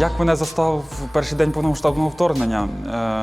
Як мене застав перший день повномасштабного вторгнення?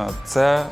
Е, Це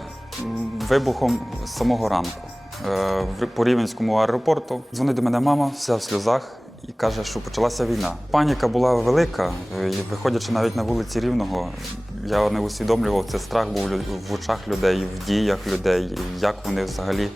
вибухом самого ранку. Е, По Рівненському аеропорту дзвонить до мене мама, вся в сльозах, і каже, що почалася війна. Паніка була велика, е, і виходячи навіть на вулиці Рівного, я не усвідомлював, це страх був в очах людей, в діях людей, як вони взагалі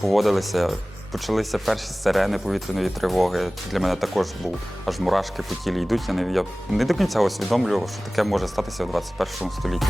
поводилися. Почалися перші сирени повітряної тривоги. Для мене також був аж мурашки по тілі йдуть. Я не, я не до кінця усвідомлював, що таке може статися в 21 столітті.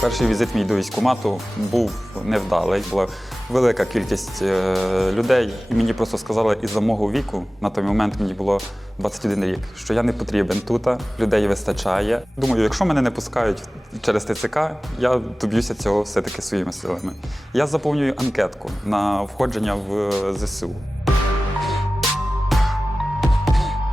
Перший візит мій до військкомату був невдалий. Була велика кількість е, людей, і мені просто сказали із-за мого віку, на той момент мені було 21 рік, що я не потрібен тут, людей вистачає. Думаю, якщо мене не пускають через ТЦК, я доб'юся цього все-таки своїми силами. Я заповнюю анкетку на входження в е, ЗСУ.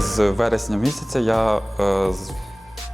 З вересня місяця я е,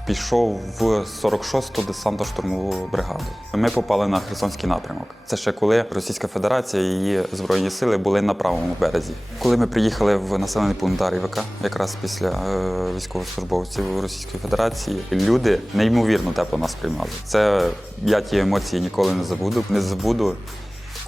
пішов в 46-ту десантно-штурмову бригаду. Ми попали на Херсонський напрямок. Це ще коли Російська Федерація і її збройні сили були на правому березі. Коли ми приїхали в населений пункт Дарівка, якраз після е, військовослужбовців Російської Федерації, люди неймовірно тепло нас приймали. Це я ті емоції ніколи не забуду. Не забуду,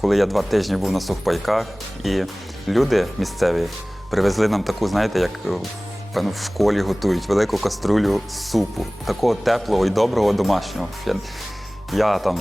коли я два тижні був на сухпайках, і люди місцеві привезли нам таку, знаєте, як певно, в школі готують велику каструлю супу, такого теплого і доброго домашнього. Я, я там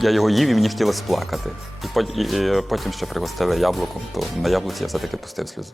я його їв і мені хотілося плакати. І, і, і потім ще пригостили яблуком, то на яблуці я все-таки пустив сльозу.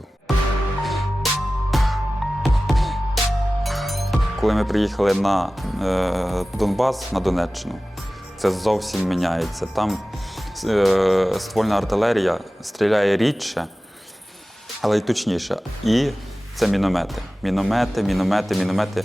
Коли ми приїхали на е, Донбас, на Донеччину, це зовсім міняється. Там е, ствольна артилерія стріляє рідше, але й точніше. І це міномети. Міномети, міномети, міномети.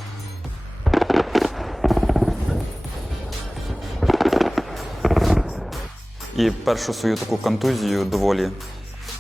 І першу свою таку контузію доволі,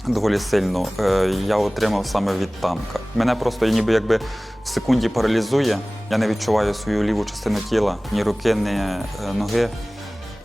доволі сильну е, я отримав саме від танка. Мене просто ніби якби в секунді паралізує. Я не відчуваю свою ліву частину тіла, ні руки, ні е, ноги.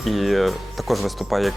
І е, також виступає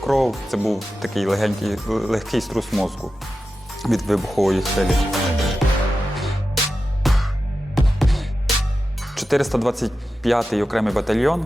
кров. Це був такий легенький, легкий струс мозку від вибухової хвилі. 425-й окремий батальйон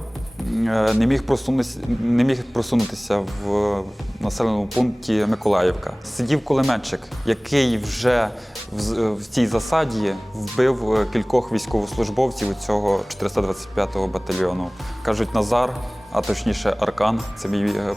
е, не міг просунутися, не міг просунутися в населеному пункті Миколаївка. Сидів кулеметчик, який вже в, в цій засаді вбив е, кількох військовослужбовців цього 425-го батальйону. Кажуть, Назар, а точніше Аркан, це мій е,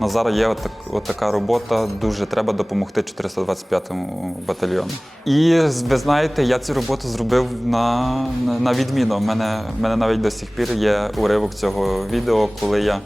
Назара є отак, отака робота, дуже треба допомогти 425-му батальйону. І ви знаєте, я цю роботу зробив на, на, на відміну. Мене, мене навіть до сих пір є уривок цього відео, коли я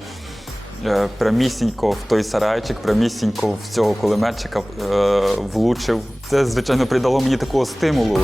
е, прямісінько в той сарайчик, прямісінько в цього кулеметчика е, влучив. Це, звичайно, придало мені такого стимулу.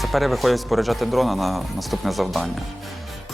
Сапери виходять споряджати дрона на наступне завдання.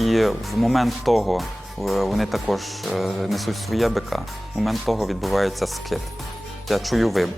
І в момент того е, вони також е, несуть своє БК. В момент того відбувається скид. Я чую вибух,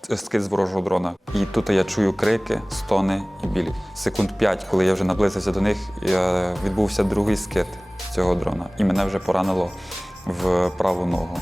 Це скид з ворожого дрона. І тут я чую крики, стони і білі. Секунд п'ять, коли я вже наблизився до них, е, відбувся другий скид цього дрона. І мене вже поранило в праву ногу.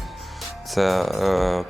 Це е,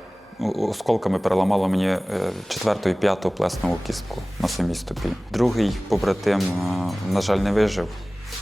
осколками переламало мені е, четверту і п'яту плесневу кістку на самій стопі. Другий побратим, е, на жаль, не вижив,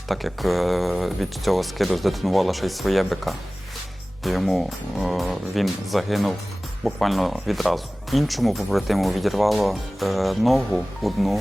так як е, від цього скиду здетонувало ще й своє БК. Йому е, він загинув буквально відразу. Іншому побратиму відірвало е, ногу одну,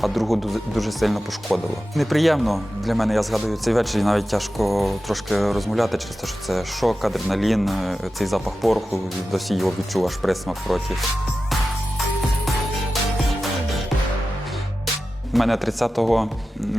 а другу дуже- сильно пошкодило. Неприємно для мене, я згадую цей вечір, і навіть тяжко трошки розмовляти через те, що це шок, адреналін, цей запах пороху, досі його відчув аж присмак в У мене 30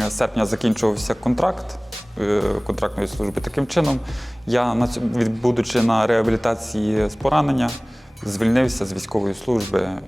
серпня закінчувався контракт е, контрактної служби. Таким чином, я, будучи на реабілітації з поранення, звільнився з військової служби е,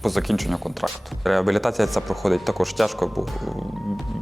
по закінченню контракту. Реабілітація ця проходить також тяжко, бо е,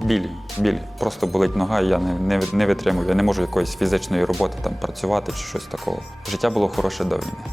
біль, біль. Просто болить нога, і я не, не, не витримую. Я не можу якоїсь фізичної роботи там працювати чи щось такого. Життя було хороше до війни.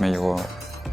Ми його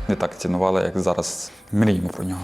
не так цінували, як зараз мріємо про нього.